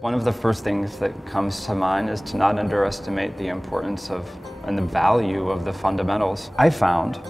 One of the first things that comes to mind is to not underestimate the importance of and the value of the fundamentals. I found,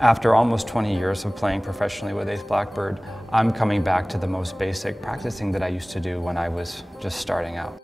after almost 20 years of playing professionally with Eighth Blackbird, I'm coming back to the most basic practicing that I used to do when I was just starting out.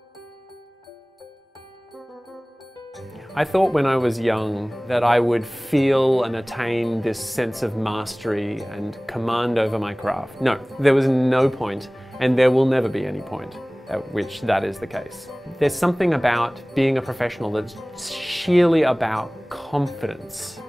I thought when I was young that I would feel and attain this sense of mastery and command over my craft. No, there was no point and there will never be any point at which that is the case. There's something about being a professional that's sheerly about confidence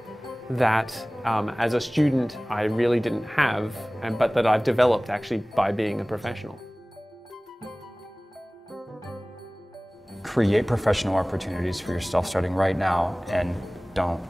that um, as a student I really didn't have, but that I've developed actually by being a professional. Create professional opportunities for yourself starting right now and don't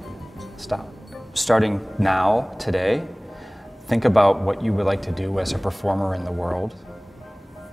stop. Starting now, today, think about what you would like to do as a performer in the world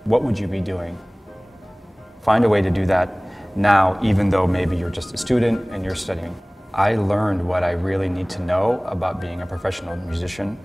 what would you be doing? Find a way to do that now, even though maybe you're just a student and you're studying. I learned what I really need to know about being a professional musician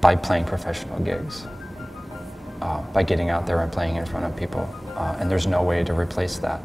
by playing professional gigs, uh, by getting out there and playing in front of people. Uh, and there's no way to replace that.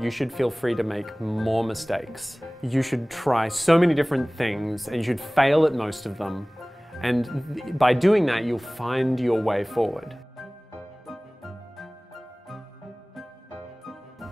You should feel free to make more mistakes. You should try so many different things and you should fail at most of them and by doing that, you'll find your way forward.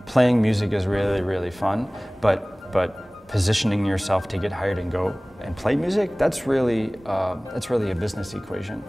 Playing music is really, really fun, but, but positioning yourself to get hired and go and play music, that's really, uh, that's really a business equation.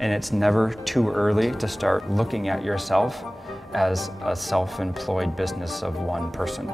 And it's never too early to start looking at yourself as a self-employed business of one person.